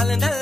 falling in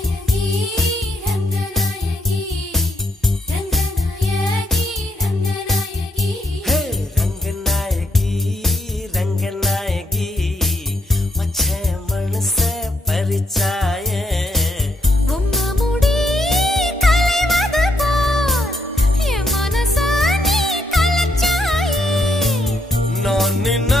nina